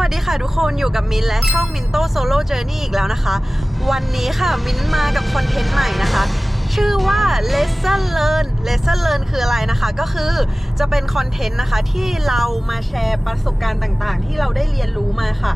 วัสดีค่ะทุกคนอยู่กับมินและช่องมินโตโซโล่เจอร์นี่อีกแล้วนะคะ วันนี้ค่ะมินมากับคอนเทนต์ใหม่นะคะ ชื่อว่า lesson learn lesson learn คืออะไรนะคะ ก็คือจะเป็นคอนเทนต์นะคะที่เรามาแชร์ประสบการณ์ต่างๆ ที่เราได้เรียนรู้มาค่ะ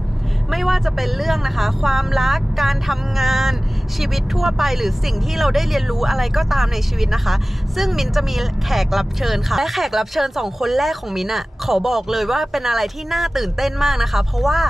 ไม่ว่าจะเป็นเรื่องนะคะ ความรักการทำงานชีวิตทั่วไป หรือสิ่งที่เราได้เรียนรู้อะไรก็ตามในชีวิตนะคะ ซึ่งมินจะมีแขกรับเชิญค่ะ และแขกรับเชิญสองคนแรกของมินอะขอบอกเลยว่าเป็นอะไรที่น่าตื่นเต้นมากนะคะ เพราะว่า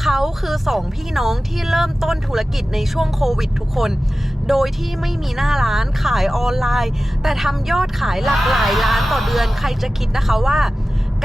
เขาคือสองพี่น้องที่เริ่มต้นธุรกิจในช่วงโควิดทุกคน โดยที่ไม่มีหน้าร้านขายออนไลน์ แต่ทำยอดขายหลากหลายล้าน ต่อเดือนใครจะคิดนะคะว่า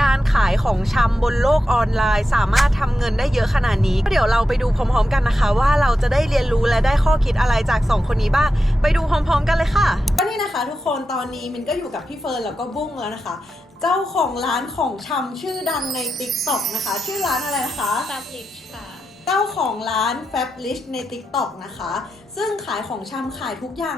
การขายของชำบนโลกออนไลน์ สามารถทำเงินได้เยอะขนาดนี้ก็เดี๋ยวเราไปดูพร้อมๆกันนะคะ ว่าเราจะได้เรียนรู้และได้ข้อคิดอะไรจากสองคนนี้บ้าง ไปดูพร้อมๆกันเลยค่ะก็นี่นะคะ ทุกคนตอนนี้มินก็อยู่กับพี่เฟิร์นแล้วก็บุ้งแล้วนะคะ เจ้าของร้านของชำชื่อดังใน t ิ k t o k นะคะ ชื่อร้านอะไรนะคะซาบิชค่ะเจ้าของร้าน Fablish ใน TikTok นะคะ ซึ่งขายของชำขายทุกอย่าง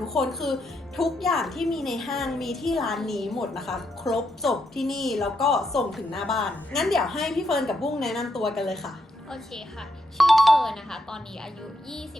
ทุกคนคือทุกอย่างที่มีในห้างมีที่ร้านนี้หมดนะคะ ครบจบที่นี่แล้วก็ส่งถึงหน้าบ้าน งั้นเดี๋ยวให้พี่เฟิร์นกับบุ้งแนะนำตัวกันเลยค่ะ โอเคค่ะ ชื่อเฟิร์นนะคะ ตอนนี้อายุ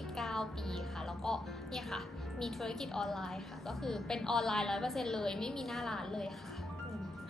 29 ปีค่ะ แล้วก็เนี่ยค่ะ มีธุรกิจออนไลน์ค่ะ ก็คือเป็นออนไลน์100%เลย ไม่มีหน้าร้านเลยค่ะ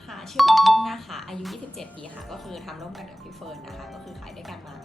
ค่ะชื่อของบุ้งนะคะ อายุ 27 ปีค่ะ ก็คือทำร่วมกันกับพี่เฟิร์นนะคะ ก็คือขายด้วยกันมา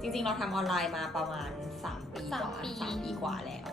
จริง ๆ เราทำออนไลน์มาประมาณ 3 ปีกว่าสามปี สามปีกว่าแล้ว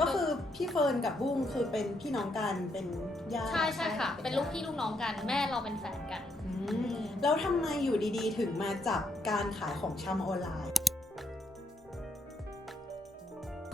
ก็คือพี่เฟิร์นกับบุ้งคือเป็นพี่น้องกันเป็นญาติใช่ใช่ค่ะ เป็นลูกพี่ลูกน้องกัน แม่เราเป็นแฟนกัน อืมแล้วทำไมอยู่ดีๆ ถึงมาจับการขายของชำออนไลน์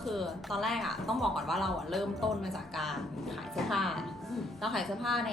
คือตอนแรกอะต้องบอกก่อนว่าเราอะเริ่มต้นมาจากการขายเสื้อผ้าอืมเราขายเสื้อผ้าใน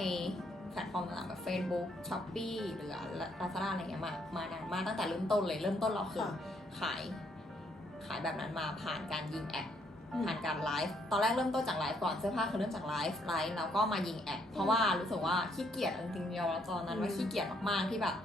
แพลตฟอร์มต่างๆแบบ Facebook Shopee หรือ Lazada อะไรเงี้ยมามานานมากตั้งแต่เริ่มต้นเลยเริ่มต้นเราคือค่ะขายขายแบบนั้นมาผ่านการยิงแอดอืมผ่านการไลฟ์ตอนแรกเริ่มต้นจากไลฟ์ก่อนเสื้อผ้าคือเริ่มจากไลฟ์ไลฟ์แล้วก็มายิงแอดเพราะว่ารู้สึกว่าขี้เกียจจริงๆยอมรับตอนนั้นว่าอืมขี้เกียจมากๆที่แบบ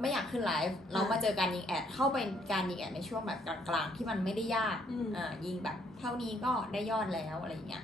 ไม่อยากขึ้นไลฟ์เรามาเจอการยิงแอดเข้าไปการยิงแอดในช่วงแบบกลางๆที่มันไม่ได้ยากอืมอ่ายิงแบบเท่านี้ก็ได้ยอดแล้วอะไรอย่างเงี้ย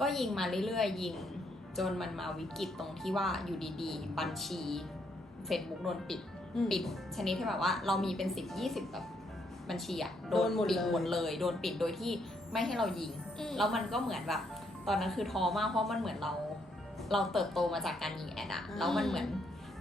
ก็ยิงมาเรื่อยๆ ยิง จนมันมาวิกฤตตรงที่ว่าอยู่ดีๆ บัญชี Facebook โดนปิดอืมปิด ชนิดที่แบบว่า เรามีเป็นสิบยี่สิบแบบบัญชีอะโดนหมดปิดเลยหมดเลย โดนปิดโดยที่ไม่ให้เรายิงอืมแล้วมันก็เหมือนแบบ ตอนนั้นคือท้อมากเพราะมันเหมือนเรา เราเติบโตมาจากการยิงแอดอะแล้วมันเหมือน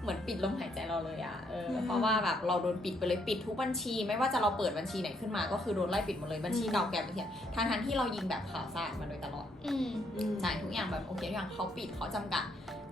เหมือนปิดลมหายใจเราเลยอะเอออมเพราะว่าแบบเราโดนปิดไปเลยปิดทุกบัญชี ไม่ว่าจะเราเปิดบัญชีไหนขึ้นมา ก็คือโดนไล่ปิดหมดเลยบัญชีอืมเก่าแก่บัญชีทางทันๆที่เรายิงแบบข่าวสารมาโดยตลอดอืมอืมจ่ายทุกอย่างแบบโอเคทุกอย่างเขาปิดเขาจำกัด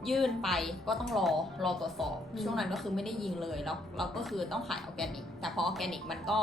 ยื่นไปก็ต้องรอรอตรวจสอบอืมช่วงนั้นก็คือไม่ได้ยิงเลยแล้วเราก็คือต้องขายออร์แกนิก แต่พอออร์แกนิกมันก็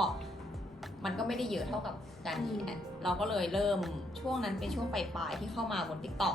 มันก็ไม่ได้เยอะเท่ากับการยิงแอดเราก็เลยเริ่มช่วงนั้นเป็นช่วงปลายๆที่เข้ามาบน t ิ k t o k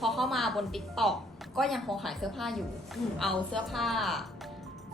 พอเข้ามาบน t ิ k t o k ก็ยังคงขายเสื้อผ้าอยู่อืมเอาเสื้อผ้า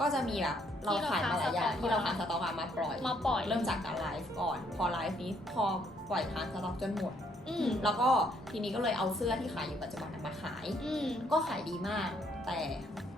ก็จะมีแบบเราขายมาหลายอย่างที่ที่เราเราค้าขางยสต็อกอะมาปล่อยมาปล่อยเริ่มจากการไลฟ์ก่อน พอไลฟ์นี้พอปล่อยค้างสต็อกจนหมดอืมแล้วก็ทีนี้ก็เลยเอาเสื้อที่ขายอยู่ปัจจุบันนะมาขายอืมก็ขายดีมาก แต่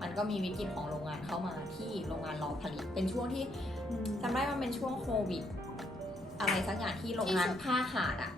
มันก็มีวิกฤตของโรงงานเข้ามาที่โรงงานรอผลิต เป็นช่วงที่จำได้ว่ามันเป็นช่วงโควิด อะไรสักอย่างที่โรงงานผ้าขาดอะ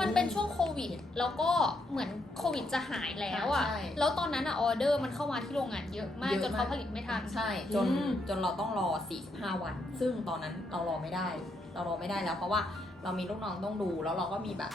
มันเป็นช่วงโควิด แล้วก็เหมือนโควิดจะหายแล้วอะ ใช่แล้วตอนนั้นอะออเดอร์มันเข้ามาที่โรงงานเยอะมากเยอะจนเขามาก ผลิตไม่ทัน ใช่ จนอืม จนเราต้องรอ 45 วัน ซึ่งตอนนั้นเรารอไม่ได้ เรารอไม่ได้แล้ว เพราะว่าเรามีลูกน้องต้องดู แล้วเราก็มีแบบ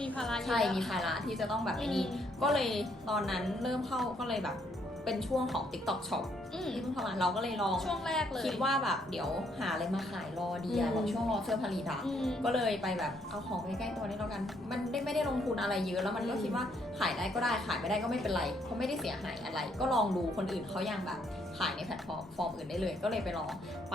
มีภาระเยอะใช่มีภาระที่จะต้องแบบไอ้นี้อืมก็เลยตอนนั้นเริ่มเข้าก็เลยแบบ เป็นช่วงของ TikTok Shop อืมที่เพิ่งเข้ามาเราก็เลยลองช่วงแรกเลย คิดว่าแบบเดี๋ยวหาอะไรมาขายรอดีอะอืมแบบช่วงรอเสื้อผลิตอะอืมก็เลยไปแบบเอาของใกล้ๆตัวนี้แล้วกัน มันได้ไม่ได้ลงทุนอะไรเยอะ แล้วมันก็อืมคิดว่าขายได้ก็ได้ขายไม่ได้ก็ไม่เป็นไรเขาไม่ได้เสียหายอะไร ก็ลองดูคนอื่นเขายังแบบขายในแพลตฟอร์มฟอร์มอื่นได้เลย ก็เลยไปลองไป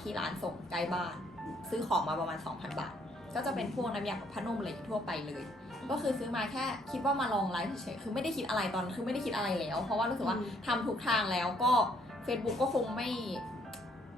ที่ร้านส่งใกล้บ้าน ซื้อของมาประมาณ 2,000 บาท ก็จะเป็นพวกน้ำยากับผ้านุ่มอะไรทั่วไปเลย ก็คือซื้อมาแค่คิดว่ามาลองไลฟ์เฉยๆคือไม่ได้คิดอะไรตอนนั้นคือไม่ได้คิดอะไรแล้ว เพราะว่ารู้สึกว่าอืมทำทุกทางแล้วก็ Facebook ก็คงไม่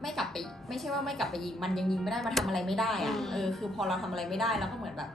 ไม่กลับไป ไม่ใช่ว่าไม่กลับไปยิงมันยังยิงไม่ได้มันทำอะไรไม่ได้อะอืมเออคือพอเราทำอะไรไม่ได้เราก็เหมือนแบบ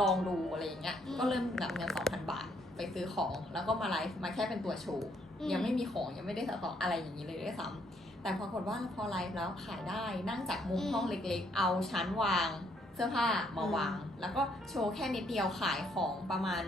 ลองดูอะไรอย่างเงี้ยอืมก็เริ่มแบบเงินสองพันบาทไปซื้อของแล้วก็มาไลฟ์มาแค่เป็นตัวโชว์ยังไม่มีของยังไม่ได้สต็อกอะไรอย่างนี้เลยด้วยซ้ำแต่ปรากฏว่าพอไลฟ์แล้วขายได้นั่งจากมุมอืมห้องเล็ก ๆ เอาชั้นวาง เสื้อผ้ามาวาง แล้วก็โชว์แค่นิดเดียวขายของประมาณ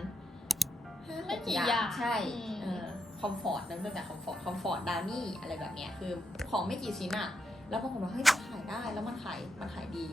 ห้าหไม่กกี่อย่างอย่างใช่อืม เออคอมฟอร์ตเริ่มต้นจากคอมฟอร์ตคอมฟอร์ตดาวนี่อะไรแบบเนี้ยคือของไม่กี่ชิ้นอะแล้วปรากฏว่าเฮ้ยมันขายได้แล้วมันขายมันขายดี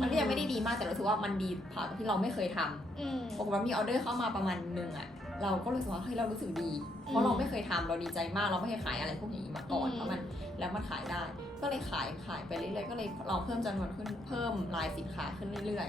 มันก็ยังไม่ได้ดีมากแต่รู้สึกว่ามันดีผ่านที่เราไม่เคยทำ อืม ปรากฏว่ามีออเดอร์เข้ามาประมาณนึงอะเราก็รู้สึกว่าเฮ้ยเรารู้สึกดี เพอืราะมเราไม่เคยทำเราดีใจมากเราไม่เคยขายอะไรพวกนี้มาก่อนอืม แล้วมันแล้วมันขายได้ ก็เลยขายขายไปเรื่อยๆ ก็เลยลองเพิ่มจำนวนขึ้นเพิ่มลายสินค้าขึ้นเรื่อย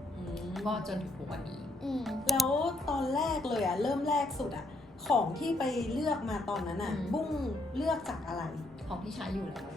ๆก็จนถึงทุกวันนี้ อืม แล้วตอนแรกเลยอะเริ่มแรกสุดอะของที่ไปเลือกมาตอนนั้นอะอืม บุ้งเลือกจากอะไร ของที่ใช้อยู่แล้ว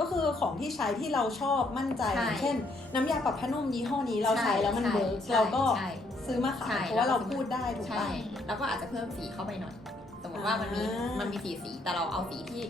ก็คือของที่ใช้ที่เราชอบมั่นใจใช่ อย่างเช่น น้ำยาปรับผ้านุ่มยี่ห้อนี้เราใช้แล้วมันใช่เวิร์กใช่เราก็ใช่ ซื้อมาขาใช่ยเพราะว่าแล้เราวก็พูดได้ถูกใช่ป่ะ แล้วก็อาจจะเพิ่มสีเข้าไปหน่อย สมมติว่ามันมีอ่ามั มันมีสีสีแต่เราเอาสีที่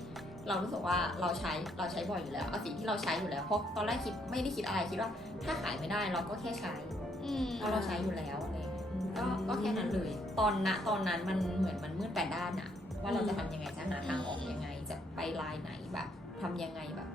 เรารู้สึกว่าเราใช้เราใช้บ่อยอยู่แล้วเอาสีที่เราใช้อยู่แล้วเพราะตอนแรกคิดไม่ได้คิดอะไรคิดว่าถ้าขายไม่ได้เราก็แค่ใช้อืมเพราะเราใช้อยู่แล้วอะไรอย่างเงี้ยอืมก็ก็แค่นั้นเลย ตอนณตอนนั้นมันเหมือนมันมืดแปดด้านอะว่าเราจะทำยังไงจะหาทางออกยังไง จะไปไลน์ไหนแบบทำยังไงแบบ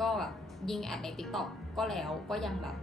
ก็แบบยิงแอดในติ๊กต็อกก็แล้วก็ยังแบบ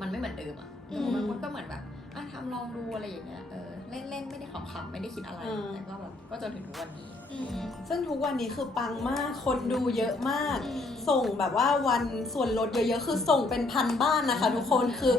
มันไม่เหมือนเดิมอะอืมมันก็เหมือนแบบอะทำลองดูอะไรอย่างเงี้ยเออเล่นเล่นๆไม่ได้ขำๆไม่ได้คิดอะไรอืมแต่ก็แบบ ก็จนถึงทุกวันนี้อืมซึ่งทุกวันนี้คือปังมาก คนดูเยอะมากอืมส่งแบบว่าวันส่วนลดเยอะๆ คือส่งเป็นพันบ้านนะคะ ทุกคนคือ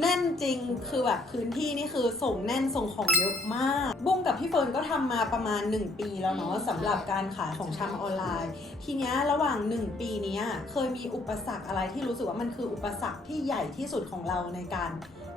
แน่นจริงคือแบบพื้นที่นี่คือส่งแน่นส่งของเยอะมาก บุ้งกับพี่เฟิร์นก็ทำมาประมาณ 1 ปีแล้วเนาะอืมสำหรับการขายของชำออนไลน์ ทีเนี้ยระหว่าง 1 ปีเนี้ยเคยมีอุปสรรคอะไรที่รู้สึกว่ามันคืออุปสรรคที่ใหญ่ที่สุดของเราในการ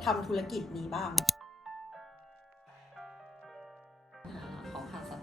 ทำธุรกิจนี้บ้าง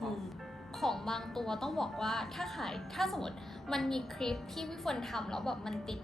ของขาดสต็อกของบางตัวต้องบอกว่าถ้าขายถ้าสมมติมันมีคลิปที่พี่เฟิร์นทำแล้วแบบมันติด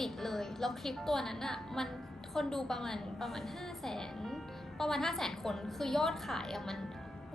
ติดเลย แล้วคลิปตัวนั้นอะมันคนดูประมาณประมาณห้าแสนประมาณห้าแสนคนคือยอดขายอะมัน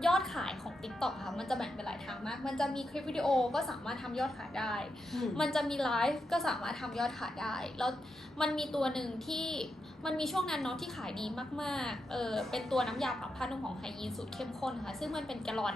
ยอดขายของ t ิ k t o k ค่ะมันจะแบ่งเป็นหลายทางมาก มันจะมีคลิปวิดีโอก็สามารถทำยอดขายได้ มันจะมีไลฟ์ก็สามารถทำยอดขายได้ แล้วมันมีตัวหนึ่งที่มันมีช่วงนั้นเนาะที่ขายดีมากๆ เออเป็นตัวน้ำยาปรับผ้านุ่มของไฮยีนสูตรเข้มข้นค่ะ ซึ่งมันเป็นแกลลอน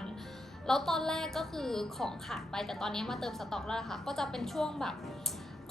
แล้วตอนแรกก็คือของขาดไปแต่ตอนนี้มาเติมสต็อกแล้วล่ะค่ะ ก็จะเป็นช่วงแบบ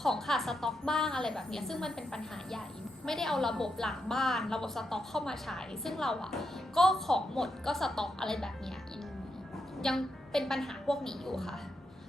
ของขาดสต็อกบ้างอะไรแบบเนี้ยซึ่งมันเป็นปัญหาใหญ่ ไม่ได้เอาระบบหลังบ้าน ระบบสต็อกเข้ามาใช้ ซึ่งเราอะก็ของหมดก็สต็อกอะไรแบบเนี้ยอีกยังเป็นปัญหาพวกนี้อยู่ค่ะ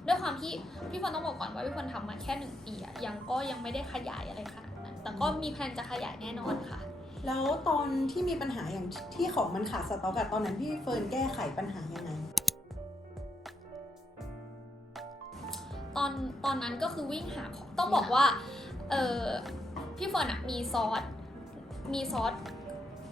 ด้วยความที่พี่ฟอนต้องบอกก่อนว่าพี่ฟอนทำมาแค่หนึ่งปีอะยังก็ยังไม่ได้ขยายอะไรขนาดนั้นแต่ก็มีแพลนจะขยายแน่นอนค่ะ แล้วตอนที่มีปัญหาอย่างที่ของมันขาดสต็อกอะตอนนั้นพี่เฟิร์นแก้ไขปัญหายังไงตอนตอนนั้นก็คือวิ่งหาของต้องบอกว่าเออ พี่เฟิร์นอะมีซอสมีซอส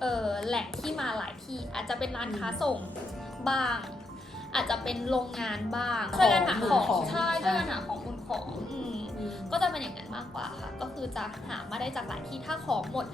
เออแหล่งที่มาหลายที่อาจจะเป็นร้านค้าส่งบ้าง อาจจะเป็นโรงงานบ้างของช่วยกันหาของของใช่ช่วยกันหาของคุณของอืมก็จะเป็นอย่างนั้นมากกว่าค่ะ ก็คือจะหามาได้จากหลายที่ถ้าของหมด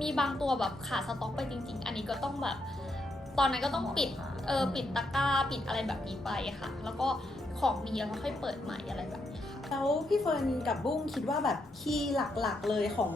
มีบางตัวแบบขาดสต็อกไปจริง ๆ อันนี้ก็ต้องแบบ ตอนนั้นก็ต้องปิดเออปิดตะกร้าปิดอะไรแบบนี้ไปค่ะ แล้วก็ของมีแล้วก็ค่อยเปิดใหม่อะไรแบบนี้ค่ะ แล้วพี่เฟิร์นกับบุ้งคิดว่าแบบคีย์หลักๆเลยของ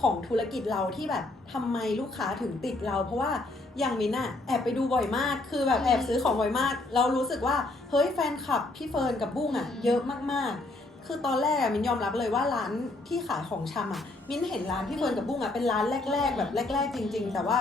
ของธุรกิจเราที่แบบทำไมลูกค้าถึงติดเรา เพราะว่าอย่างมินอะแอบไปดูบ่อยมาก คือแบบแอบซื้อของบ่อยมาก เรารู้สึกว่าเฮ้ยแฟนคลับพี่เฟิร์นกับบุ้งอะเยอะมากๆ คือตอนแรกอะมินยอมรับเลยว่าร้านที่ขายของชำอะมินเห็นร้านพี่เฟิร์นกับบุ้งอะเป็นร้านแรก ๆ แบบแรก ๆ จริง ๆ แต่ว่า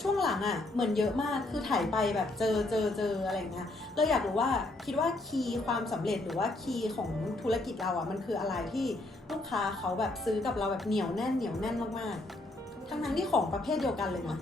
ช่วงหลังอะเหมือนเยอะมากคือถ่ายไปแบบเจอเจอเจออะไรเงี้ยเลยอยากรู้ว่าคิดว่าคีย์ความสำเร็จหรือว่าคีย์ของธุรกิจเราอะมันคืออะไรที่ลูกค้าเขาแบบซื้อกับเราแบบเหนียวแน่นเหนียวแน่นมากๆ ทั้งทั้งๆที่ของประเภทเดียวกันเลยนะ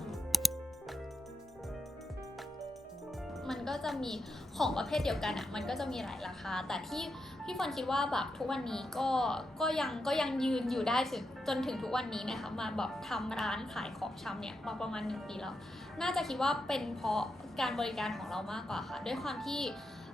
มันก็จะมีของประเภทเดียวกันอะมันก็จะมีหลายราคาแต่ที่ พี่ฟอนคิดว่าแบบทุกวันนี้ก็ก็ยังก็ยังยืนอยู่ได้ถึงจนถึงทุกวันนี้นะคะมาแบบทำร้านขายของชำเนี่ยมาประมาณหนึ่งปีแล้ว น่าจะคิดว่าเป็นเพราะการบริการของเรามากกว่าค่ะ ด้วยความที่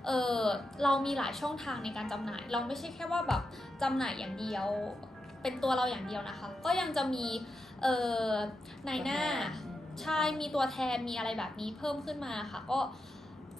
เออเรามีหลายช่องทางในการจำหน่าย เราไม่ใช่แค่ว่าแบบจำหน่ายอย่างเดียว เป็นตัวเราอย่างเดียวนะคะ ก็ยังจะมีเออในหน้าใช่มีตัวแทนมีอะไรแบบนี้เพิ่มขึ้นมาค่ะ ก็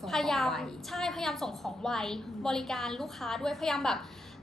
ส่งของพยายามไวใช่พยายามส่งของไวอืมบริการลูกค้าด้วยพยายามแบบ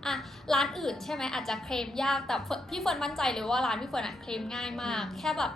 อะร้านอื่นใช่ไหมอาจจะเคลมยากแต่เฟิร์นพี่เฟิร์นมั่นใจเลยว่าร้านพี่เฟิร์นอะเคลมง่ายมาก แค่แบบ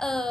เออ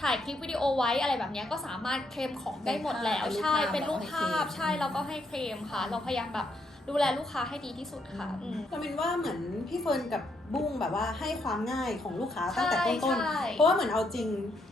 ถ่ายคลิปวิดีโอไว้อะไรแบบเนี้ยก็สามารถเคลมของได้หมดแล้วเป็นรูปใช่ภาพเป็นรูปภาพแล้วก็ให้เคลมใช่เราก็ให้เคลมค่ะ เราพยายามแบบ ดูแลลูกค้าให้ดีที่สุดค่ะอืม เรามินว่าเหมือนพี่เฟิร์นกับบุ้งแบบว่าให้ความง่ายของลูกค้าตั้งแต่ใช่ต้นใช่ ๆ เพราะว่าเหมือนเอาจริง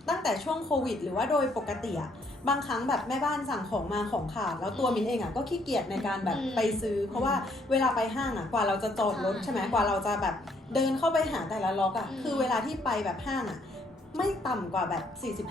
ตั้งแต่ช่วงโควิด หรือว่าโดยปกติอะบางครั้งแบบแม่บ้านสั่งของมาของขาดแล้วตัวมินเองอะก็ขี้เกียจในการแบบอืมไปซื้อ เพราะว่าเวลาไปห้างอะกว่าเราจะจอดรถใช่ใช่ไหมกว่าเราจะแบบเดินเข้าไปหาแต่ละล็อกอะอืมคือเวลาที่ไปแบบห้างอะไม่ต่ำกว่าแบบ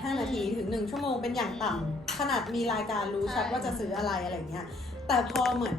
45 นาทีถึง 1 ชั่วโมงเป็นอย่างต่ำขนาดมีรายการรู้ชัดใช่ว่าจะซื้ออะไรอะไรเงี้ย แต่พอเหมือน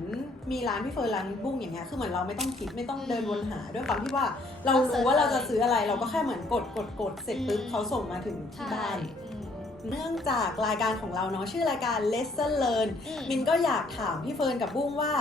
มีร้านพี่เฟิร์นร้านบุ้งอย่างเงี้ยคือเหมือนเราไม่ต้องคิดไม่ต้องเดินวนหา ด้วยความที่ว่าเรารู้ว่าเราจะซื้ออะไรเราก็แค่เหมือนกดกดกดเสร็จปุ๊บอืมเขาส่งมาถึงที่ใช่บ้านอืมเนื่องจากรายการของเราเนาะชื่อรายการ Lesson Learn อืมมินก็อยากถามพี่เฟิร์นกับบุ้งว่า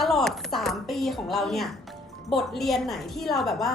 ตลอด 3 ปีของเราเนี่ย บทเรียนไหนที่เราแบบว่า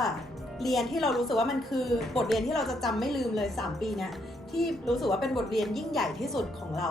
เรียนที่เรารู้สึกว่ามันคือบทเรียนที่เราจะจำไม่ลืมเลย 3 ปีเนี่ยที่รู้สึกว่าเป็นบทเรียนยิ่งใหญ่ที่สุดของเรา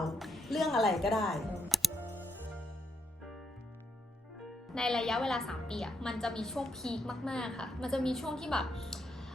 เรื่องอะไรก็ได้ ในระยะเวลา 3 ปีอะมันจะมีช่วงพีคมาก ๆ ค่ะ มันจะมีช่วงที่แบบ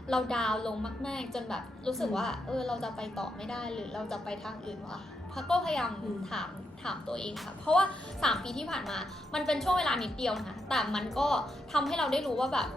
เราดาวน์ลงมาก ๆ จนแบบรู้สึกว่า เออเราจะไปต่อไม่ได้หรือเราจะไปทางอื่นวะพักก็พยายามอืมถามถามตัวเองค่ะ เพราะว่า 3 ปีที่ผ่านมา มันเป็นช่วงเวลานิดเดียวนะคะแต่มันก็ทำให้เราได้รู้ว่าแบบ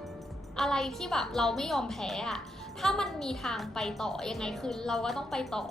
อะไรที่แบบเราไม่ยอมแพ้อะถ้ามันมีทางไปต่อยังไงคือเราก็ต้องไปต่อ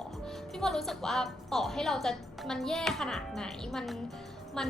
พี่พอรู้สึกว่าต่อให้เราจะมันแย่ขนาดไหนมัน มัน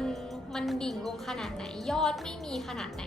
มันดิ่งลงขนาดไหนยอดไม่มีขนาดไหน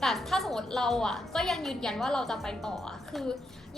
แต่ถ้าสมมติเราอะก็ยังยืนยันว่าเราจะไปต่ออะคือ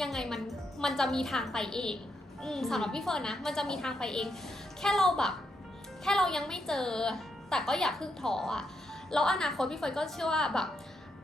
ยังไงมันมันจะมีทางไปเองอืมอืมสำหรับพี่เฟิร์นนะมันจะมีทางไปเอง แค่เราแบบ แค่เรายังไม่เจอ แต่ก็อย่าเพึ่งท้ออะแล้วอนาคตพี่เฟิร์นก็เชื่อว่าแบบ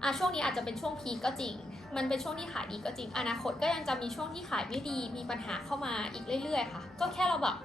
อะช่วงนี้อาจจะเป็นช่วงพีคก็จริง มันเป็นช่วงที่ขายดีก็จริง อนาคตก็ยังจะมีช่วงที่ขายไม่ดี มีปัญหาเข้ามาอีกเรื่อย ๆ ค่ะ ก็แค่เราแบบ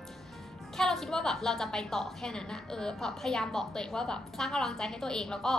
แค่เราคิดว่าแบบเราจะไปต่อแค่นั้นนะเออพยายามบอกตัวเองว่าแบบสร้างกำลังใจให้ตัวเอง แล้วก็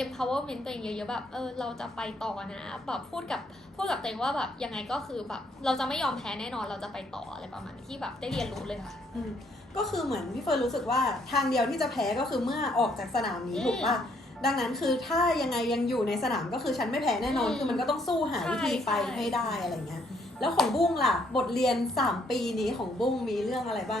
empowerment ตัวเองเยอะๆแบบเออเราจะไปต่อนะแบบพูดกับพูดกับตัวเองว่าแบบยังไงก็คือแบบเราจะไม่ยอมแพ้แน่นอนเราจะไปต่ออะไรประมาณนี้ที่แบบได้เรียนรู้เลยค่ะอืมก็คือเหมือนพี่เฟิร์นรู้สึกว่าทางเดียวที่จะแพ้ก็คือเมื่อออกจากสนามนี้อืมถูกป่ะดังนั้นคือถ้ายังไงยังอยู่ในสนามก็คือฉันไม่แพ้แน่นอนอืมคือมันก็ต้องสู้หาวิธีใช่ไปใช่ให้ได้อะไรเงี้ย แล้วของบุ้งล่ะ บทเรียน 3 ปีนี้ของบุ้งมีเรื่องอะไรบ้าง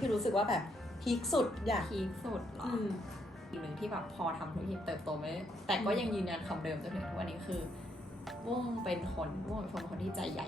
ที่รู้สึกว่าแบบพีคสุดอยากพีคสุดเหรออืมอีกหนึ่งที่แบบพอทำธุรกิจเติบโตไม่ได้แต่ก็ยังยืนยันคำเดิมจนถึงทุกวันนี้คือว่งเป็นคนว่งเป็นคนที่ใจใหญ่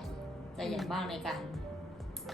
ใจใหญ่มากในการ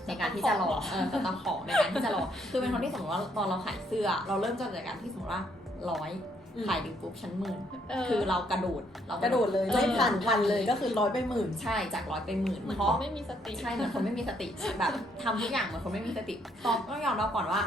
ในการที่จะรอเออสต็อกของในการที่จะรอคือเป็นคนที่สมมติว่าตอนเราขายเสื้อ เราเริ่มจากการที่สมมติว่าร้อย อืมขายถึงปุ๊บชั้นหมื่นเออคือเรากระโดดเรากระโดดเลยออไม่ผ่านพันเลยก็คือร้อยไปหมื่นใช่จากร้อยไปหมื่นเหมือนเพราะเขาไม่มีสติใช่เหมือนคนไม่มีสติแบบทำทุกอย่างเหมือนคนไม่มีสติต้องต้องยอมรับก่อนว่า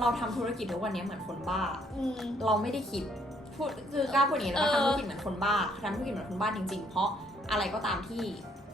เราทำธุรกิจทุกวันนี้เหมือนคนบ้าอืมเราไม่ได้คิดพูดคือกล้าพูดอย่างนี้นะว่าเออทำธุรกิจเหมือนคนบ้าทำธุรกิจเหมือนคนบ้าจริง ๆ เพราะอะไรก็ตามที่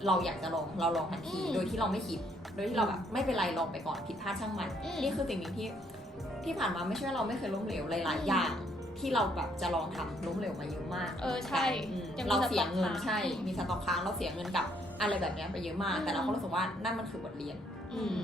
เราอยากจะลองเราลองทันทีโดยที่เราไม่คิด โดยที่เราแบบไม่เป็นไรลองไปก่อนผิดพลาดช่างมันอืมนี่คือสิ่งหนึ่งที่ที่ผ่านมาไม่ใช่ว่าเราไม่เคยล้มเหลวหลาย ๆ อย่าง ที่เราแบบจะลองทำล้มเหลวมาเยอะมากเออใช่อืมยังมีเราเสียเงินสต็อกค้างใช่ มีสต็อกค้างเราเสียเงินกับอะไรแบบเนี้ยไปเยอะมากอืมแต่เราก็รู้สึกว่านั่นมันคือบทเรียน อืม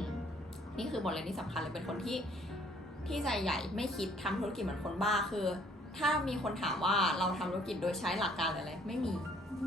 นี่คือบทเรียนที่สำคัญเลยเป็นคนที่ที่ใจใหญ่ไม่คิดทำธุรกิจเหมือนคนบ้าคือ ถ้ามีคนถามว่าเราทำธุรกิจโดยใช้หลักการหรืออะไรไม่มี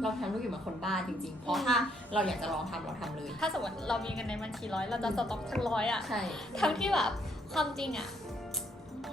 เราทำธุรกิจเหมือนคนบ้าจริงๆ เพราะถ้าเราอยากจะลองทำเราทำเลย ถ้าสมมติเรามีเงินในบัญชีร้อยเราจะสต็อกทั้งร้อยอะใช่ทั้งที่แบบความจริงอะ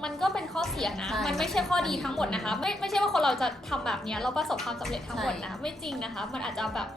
มันก็เป็นข้อเสียนะ ใช่มันไม่ใช่ข้อดีทั้งหมดนะคะ ไม่ไม่ใช่ว่าคนเราจะทำแบบเนี้ยเราประสบความสำเร็จทั้งหมดนะไม่จริงนะคะ มันอาจจะแบบ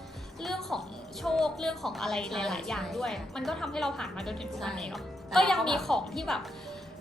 เรื่องของโชคเรื่องของอะไรหลาย ๆ อย่างด้วยมันก็ทำให้เราผ่านมาจนถึงทุกวันนี้เนาะก็ยังมีของที่แบบ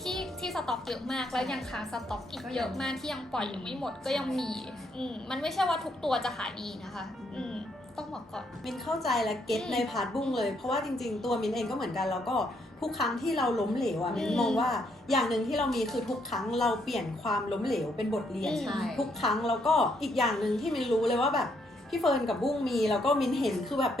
ที่ที่สต็อกเยอะมากแล้วยังค้างสต็อกอีกเยอะมากที่ยังปล่อยยังไม่หมดก็ยังมี อืมมันไม่ใช่ว่าทุกตัวจะขายดีนะคะ อืมต้องบอกก่อน มินเข้าใจและเก็ตอืมในพาร์ทบุ้งเลย เพราะว่าจริงๆ ตัวมินเองก็เหมือนกัน แล้วก็ ทุกครั้งที่เราล้มเหลวอะมินอืมมองว่าอย่างหนึ่งที่เรามีคือทุกครั้งเราเปลี่ยนความล้มเหลวเป็นบทเรียนอืมใช่ ทุกครั้งแล้วก็อีกอย่างหนึ่งที่มินรู้เลยว่าแบบพี่เฟิร์นกับบุ้งมีแล้วก็มินเห็นคือแบบเ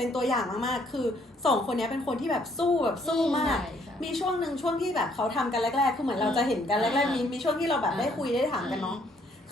ป็นตัวอย่างมากๆ คือสองคนเนี้ยเป็นคนที่แบบสู้แบบสู้มาก ใช่ใช่มีช่วงหนึ่งช่วงที่แบบเขาทำกันแรกๆ คือเหมือนเราจะเห็นกันแรกๆ มีมีช่วงที่เราแบบได้คุยได้ถามกันเนาะ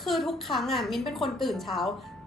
คือทุกครั้งอะมินเป็นคนตื่นเช้า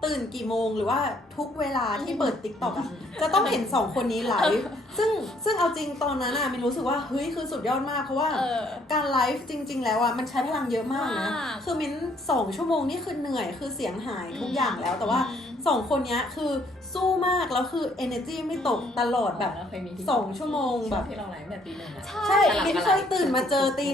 ตื่นกี่โมงหรือว่าทุกเวลาที่เปิดติ๊กต็อกอะจะต้องเห็นสองคนนี้ไลฟ์ซึ่งซึ่งเอาจริงตอนนั้นอะมินรู้สึกว่าเฮ้ยคือสุดยอดมากเพราะว่าเออการไลฟ์จริง ๆ แล้วอะมันใช้พลังเยอะมากนะมากคือมินสองชั่วโมงนี่คือเหนื่อยคือเสียงหายทุกอย่างแล้วแต่ว่าอืมสองคนเนี้ยคือ สู้มาก แล้วคือ energy ไม่ตกอืมตลอดแบบเราเคยมีที่สองชั่วโมงช่แบวงบที่เราไลฟ์แบบตีหนึ่งอะ ใช่ใช่สลับกันมินเคยตื่นมาเจอตี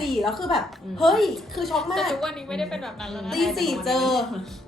สี่แล้วคือแบบ อืม เฮ้ย คือช็อกแต่มาก ทุกวันนี้ไม่ได้เป็นแบบนั้นแล้วนะตีสี่เจอ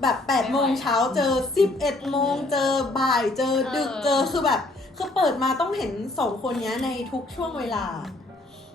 แบบ8ปดโมงเช้าเจอ 11บเอ็ดโมงเจอบ่ายเจอดึกเออเจอคือแบบ คือเปิดมาต้องเห็นสองคนเนี้ยในทุกช่วงเวลา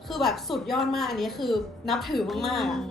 คือแบบสุดยอดมากอันนี้คือนับถือมากๆอะ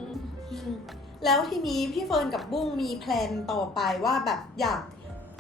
อืมแล้วทีนี้พี่เฟิร์นกับบุ้งมีแพลนต่อไปว่าแบบอยาก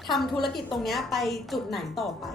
ทำธุรกิจตรงเนี้ยไปจุดไหนต่อไป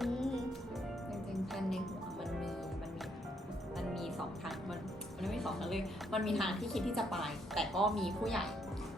อืมจริงๆแพลนในหัวมันมีมันมีมันมีสองทางมันมันไม่มีสองทางเลยมันมีทางที่คิดที่จะไป แต่ก็มีผู้ใหญ่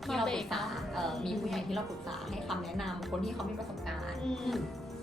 ที่เราปรึกษาเออมีผู้ใหญ่ที่เราปรึกษาให้คำแนะนำคนที่เขามีประสบการณ์ อืม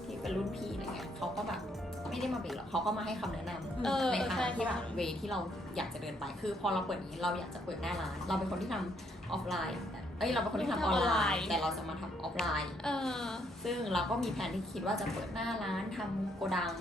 ที่เป็นรุ่นพี่อะไรเงี้ยเขาก็แบบ ไม่ได้มาเบรกหรอกเขาก็มาให้คำแนะนำเออในเออทางใช่ที่แบบเวที่เราอยากจะเดินไป คือพอเราเปิดนี้เราอยากจะเปิดหน้าร้าน เราเป็นคนที่ทำออฟไลน์แต่เอ้ยเราเป็นคนที่ทำออนไลน์ แต่เราจะมาทำออฟไลน์เออซึ่งเราก็มีแผนที่คิดว่าจะเปิดหน้าร้านทำโกดัง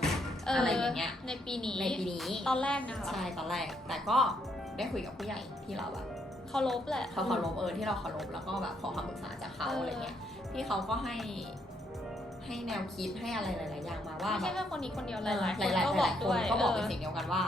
เอออะไรอย่างเงี้ย ในปีนี้ ในปีนี้ ตอนแรกนะคะ ใช่ตอนแรก แต่ก็ได้คุยกับผู้ใหญ่ที่เราแบบเคารพแหละเขาเคารพเออที่เราเคารพแล้วก็แบบขอคำปรึกษาจากเขาเออออะไรเงี้ย ที่เขาก็ให้ ให้แนวคิดให้อะไรหลาย ๆ อย่างมาว่าไม่แบใช่บแค่คนนี้คนเดียวหหลาลายยๆๆหคนลายๆก็หบอลากยๆคนด้วยก็บอกเป็นเออสิ่งเดียวกันว่า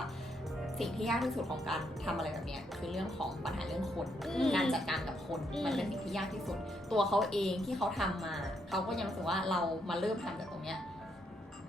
สิ่งที่ยากที่สุดของการทำอะไรแบบเนี้ยคือเรื่องของปัญหาเรื่องคน อืม การจัดการกับคนอืม มันเป็นสิ่งที่ยากที่สุด ตัวเขาเองที่เขาทำมา เขาก็ยังรู้สึกว่าเรามาเริ่มทำจากตรงเนี้ย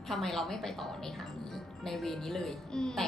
ทำไมเราไม่ไปต่อในทางนี้ในเวนี้เลย อืม แต่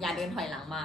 อย่าเดินถอยหลังมา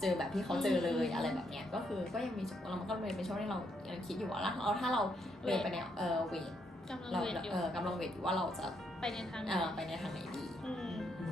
เจอแบบที่เขาเจอเลยอืมอะไรแบบเนี้ยก็คือก็ยังมีเราก็เลยเป็นช่วงที่เรายังคิดอยู่ว่าแล้วเราถ้าเราเดินไปในเออเวท กำลังเราเวทอยู่ เออกำลังเวทอยู่ว่าเราจะไปในทางไหนเออไปในทางไหนดีอืมอื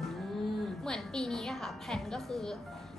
มเหมือนปีนี้อะค่ะ แผนก็คือ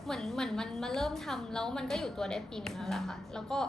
เหมือนเหมือนมันมาเริ่มทำแล้วมันก็อยู่ตัวได้ปีหนึงแล้วแหละค่ะ แล้วก็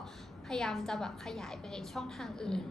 พยายามจะแบบขยายไปช่องทางอื่น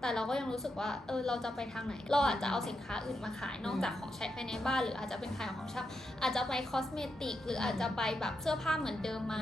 แต่เราก็ยังรู้สึกว่าเออเราจะไปทางไหน เราอาจจะเอาสินค้าอื่นมาขายนอกจากของใช้ภายในบ้าน หรืออาจจะเป็นขายของชอบอาจจะไปคอสเมติกหรืออาจจะไปแบบเสื้อผ้าเหมือนเดิมไหม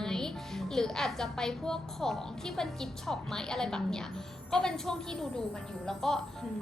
หรืออาจจะไปพวกของที่เป็นกิฟต์ช็อปไหมอะไรแบบเนี้ยก็เป็นช่วงที่ดูดูๆกันอยู่ แล้วก็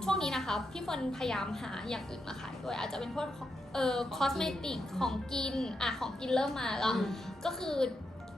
ช่วงนี้นะคะพี่เฟิร์นพยายามหาอย่างอื่นมาขายด้วยอาจจะเป็นพวกเอ่อคอสเมติกของกินอะของกินเริ่มมาแล้วอืมก็คือ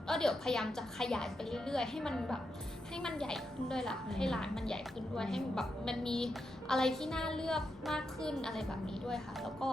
เออเดี๋ยวพยายามจะขยายไปเรื่อย ๆ ให้มันแบบ ให้มันใหญ่ขึ้นด้วยล่ะอืมให้ร้านมันใหญ่ขึ้นด้วยให้แบบมันมีอะไรที่น่าเลือกมากขึ้นอะไรแบบนี้ด้วยค่ะ แล้วก็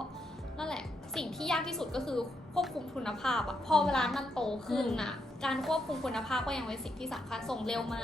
นั่นแหละสิ่งที่ยากที่สุดก็คือควบคุมคุณภาพอะพอเวลามันโตขึ้นอะการควบคุมคุณภาพก็ยังเป็นสิ่งที่สำคัญส่งเร็วไหม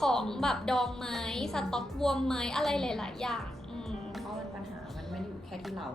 ของแบบดองไหมสต็อกบวมไหมอะไรหลาย ๆ อย่างอืมเพราะมันปัญหามันไม่ได้อยู่แค่ที่เรา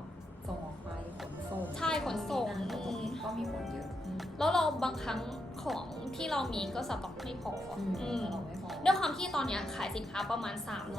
ส่งออกไปขนส่งใช่ขนส่งนู่นนี่นั่นก็มีผลเยอะแล้วเราบางครั้ง ของที่เรามีก็สต็อกไม่พอออืมอืมเราไม่พอด้วยความที่ตอนเนี้ยขายสินค้าประมาณ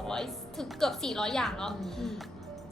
300 ถึงเกือบ 400 อย่างเนาะอืม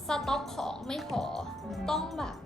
สต็อกของไม่พอต้องแบบ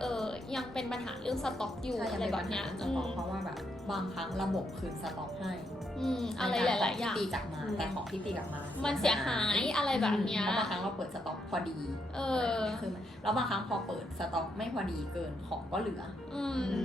เออยังเป็นปัญหาเรื่องสต็อกอยู่ใช่อะไรแบบเนี้ยจะอืบอกมเพราะว่าแบบบางครั้งระบบคืนสต็อกให้อืมอะไรหลาย ๆ อย่างตีกลับมา แต่ของที่ตีกลับมามันเสียหายอะไรแบบเนี้ยเพราะบางครั้งเราเปิดสต็อกพอดีเออ คือมันแล้วบางครั้งพอเปิดสต็อกไม่พอดีเกินของก็เหลือ อืม อื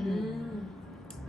ม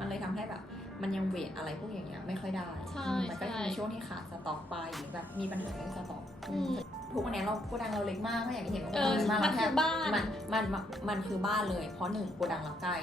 มันเลยทำให้แบบ มันยังเวทอะไรพวกอย่างเงี้ยไม่ค่อยได้ใช่มันก็จะใช่มีช่วงที่ขาดสต็อกไปหรือแบบมีปัญหาเรื่องสต็อกอืมทุกวันนี้เราโกดังเราเล็กมากไม่อยากให้เห็นว่าเออโกดังเราเล็กมากมันคือบ้านมันมันมันมันคือบ้านเลย เพราะหนึ่งโกดังเราใกล้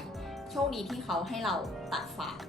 โชคดีที่เขาให้เราตัดฝาก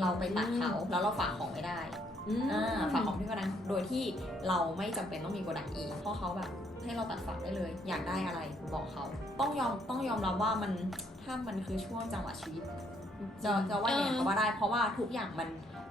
เราไปตัดเขาแล้วเราฝากของไม่ได้อืมอ่าฝากของที่โกดังโดยที่เราไม่จำเป็นต้องมีโกดังอีก เพราะเขาแบบให้เราตัดฝากได้เลย อยากได้อะไรบอกเขา ต้องยอมต้องยอมรับว่ามันถ้ามันคือช่วงจังหวะชีวิต จะจะว่าอย่างไรก็ว่าได้ เพราะว่าทุกอย่างมัน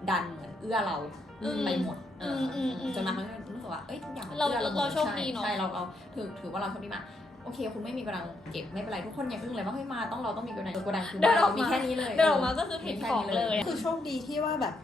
ดันเหมือนเอื้อเราอืมไปหมดเอออมอืมอืมจนบางครั้งรู้สึกว่าเอ้ยทุกอย่างมันเราอื้อเราหมเราดโชคดีเนอะใช่ใช่เราเราถือถือว่าเราโชคดีมากโอเค คุณไม่มีโกดังเก็บไม่เป็นไรทุกคนอย่าอึ้งเลยว่าเฮ้ยมาต้องเราต้องมีโกดังโกดังคือเดินออกมามีแค่นี้เลยเดินออกมาก็คือเห็นของเลย คือโชคดีที่ว่าแบบ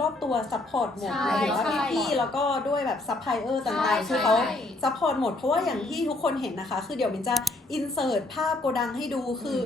รอบตัวซัพพอร์ตหมดใช่หมายถึงว่าใช่พี่ๆแล้วก็ด้วยแบบซัพพลายเออร์ใช่ต่างๆคือใช่เขาใช่ซัพพอร์ตหมดเพราะว่าอย่างที่ทุกคนเห็นนะคะ คือเดี๋ยวมินจะอินเสิร์ตภาพโกดังให้ดูคืออ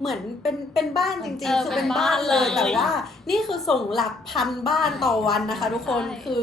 เหมือนเป็นเป็นบ้านจริงเออๆคือเป็นเป็นบ้าบ้านนเลยเลย แต่ว่านี่คือส่งหลักพันบ้านต่อวันนะคะ ทุกคน ใช่คือ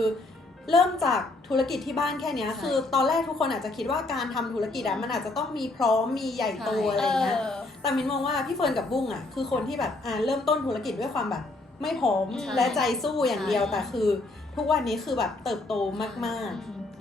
เริ่มจากธุรกิจที่บ้านแค่เนี้ยคือตอนแรกทุกคนอาจจะคิดว่าการทำธุรกิจอะมันอาจจะต้องมีพร้อมมีใหญ่โตอะไรอย่างเงี้ยเออแต่มินมองว่าพี่เฟิร์นกับบุ้งอะคือคนที่แบบอ่าเริ่มต้นธุรกิจด้วยความแบบไม่พร้อมใช่และใจสู้อย่างเดียวใช่ แต่คือ ทุกวันนี้คือแบบเติบโตมาก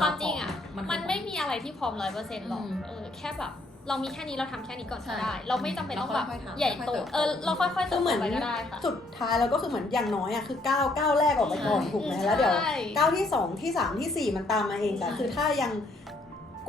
ความจริงอะ มันมันไม่มีอะไรที่พร้อมร้อยเปอร์เซ็นต์หรอกอืม เออแค่แบบ เรามีแค่นี้เราทำแค่นี้ก่อนใช่ก็ได้ เราไม่จำเป็นต้องแบบเราค่อยๆทำใหญ่โตค่อยๆเติบโต เออเราค่อยๆๆเติคืบอเหโตมือนไปก็ได้ค่ะ สุดท้ายเราก็คือเหมือนอย่างน้อยอะคือก้าวก้าวแรกออกไปก่อนใช่ ถูกไหมอืมแล้วเดี๋ยวใช่ก้าวที่สองที่สามที่สี่มันตามมาเองแต่ใช่ คือถ้ายัง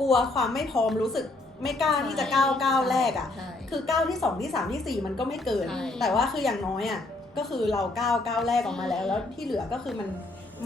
กลัวความไม่พร้อมรู้สึกไม่กล้าที่จะก้าวก้าวแรกอะ ใช่ คือก้าวที่สองที่สามที่สี่มันก็ไม่เกิน ใช่ แต่ว่าคืออย่างน้อยอะก็คือเราก้าวก้าวแรกออกมาแล้วอืมแล้วที่เหลือก็คือมัน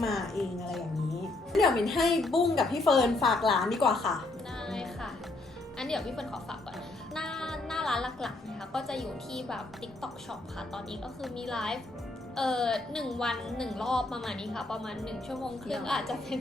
มาเองอะไรอย่างนี้ เดี๋ยวมินให้บุ้งกับพี่เฟิร์นฝากร้านดีกว่าค่ะ ได้ค่ะ อันเดี๋ยวพี่เฟิร์นขอฝากก่อน หน้าหน้าร้านหลักๆนะคะก็จะอยู่ที่แบบ TikTok Shop ค่ะ ตอนนี้ก็คือมีไลฟ์ เอ่อหนึ่งวันหนึ่งรอบประมาณนี้ค่ะ ประมาณหนึ่งชั่วโมงครึ่งอาจจะเป็น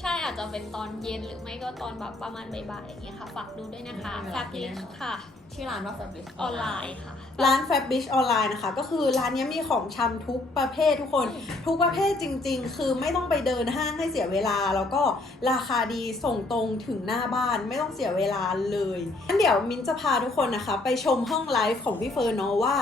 ใช่อาจจะเป็นตอนเย็นหรือไม่ก็ตอนแบบประมาณบ่ายๆอย่างเงี้ยค่ะฝากดูด้วยนะคะไม่เป็นไรฝากลิงก์ค่ะชื่อร้านว่า Fabric ออนไลน์ค่ะ ร้าน Fab Beach ออนไลน์นะคะ ก็คือร้านนี้มีของชำทุกประเภททุกคน ทุกประเภทจริง ๆ คือไม่ต้องไปเดินห้างให้เสียเวลา แล้วก็ราคาดีส่งตรงถึงหน้าบ้านไม่ต้องเสียเวลาเลยงั้นเดี๋ยวมิ้นจะพาทุกคนนะคะ ไปชมห้องไลฟ์ของพี่เฟิร์นเนาะว่า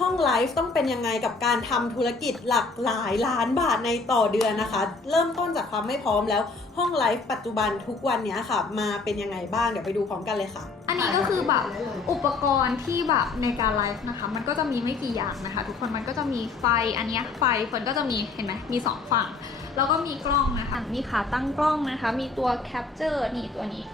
ห้องไลฟ์ต้องเป็นยังไงกับการทำธุรกิจหลักหลายล้านบาทในต่อเดือนนะคะ เริ่มต้นจากความไม่พร้อมแล้วห้องไลฟ์ปัจจุบันทุกวันเนี้ยค่ะ มาเป็นยังไงบ้างเดี๋ยวไปดูพร้อมกันเลยค่ะ อันนี้ก็คือแบบอุปกรณ์ที่แบบในการไลฟ์นะคะ มันก็จะมีไม่กี่อย่างนะคะ ทุกคนมันก็จะมีไฟอันนี้ไฟเฟิร์นก็จะมีเห็นไหมมีสองฝั่ง แล้วก็มีกล้องนะคะมีขาตั้งกล้องนะคะ มีตัวแคปเจอร์นี่ตัวนี้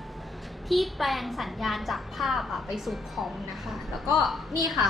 ที่แปลงสัญญาณจากภาพอะไปสู่คอมนะคะ แล้วก็นี่ค่ะ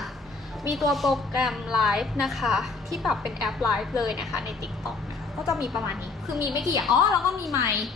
มีตัวโปรแกรมไลฟ์นะคะ ที่แบบเป็นแอปไลฟ์เลยนะคะ ใน TikTok นะคะก็จะมีประมาณนี้ คือมีไม่กี่อย่างอ๋อแล้วก็มีไมค์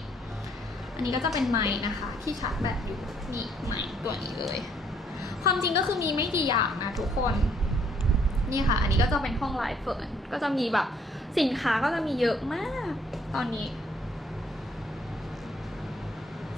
อันนี้ก็จะเป็นไมค์นะคะ ที่ชาร์จแบตอยู่นี่ไมค์ตัวนี้เลย ความจริงก็คือมีไม่กี่อย่างนะทุกคนนี่ค่ะ อันนี้ก็จะเป็นห้องไลฟ์เฟิร์นก็จะมีแบบสินค้าก็จะมีเยอะมาก ตอนนี้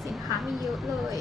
สินค้ามีเยอะเลย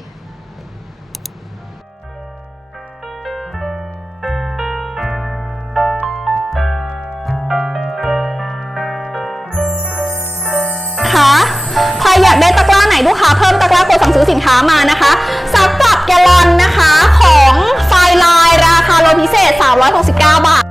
ลูกค้าเพิ่มตะกร้ากดสั่งซื้อสินค้ามานะคะซักปรับแกลลอนนะคะของไฟลายราคาโลพิเศษ 369 บาท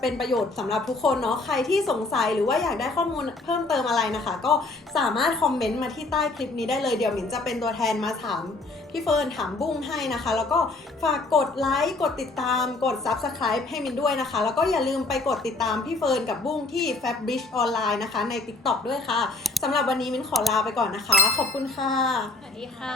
เป็นประโยชน์สำหรับทุกคนเนาะใครที่สงสัยหรือว่าอยากได้ข้อมูลเพิ่มเติมอะไรนะคะ ก็สามารถคอมเมนต์มาที่ใต้คลิปนี้ได้เลยเดี๋ยวมินจะเป็นตัวแทนมาถามพี่เฟิร์นถามบุ้งให้นะคะ แล้วก็ฝากกดไลค์กดติดตามกด Subscribe ให้มินด้วยนะคะ แล้วก็อย่าลืมไปกดติดตามพี่เฟิร์นกับบุ้งที่ Fabric Online นะคะ ใน TikTok ด้วยค่ะสำหรับวันนี้มินขอลาไปก่อนนะคะ ขอบคุณค่ะ สวัสดีค่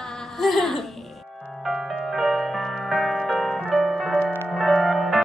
ะ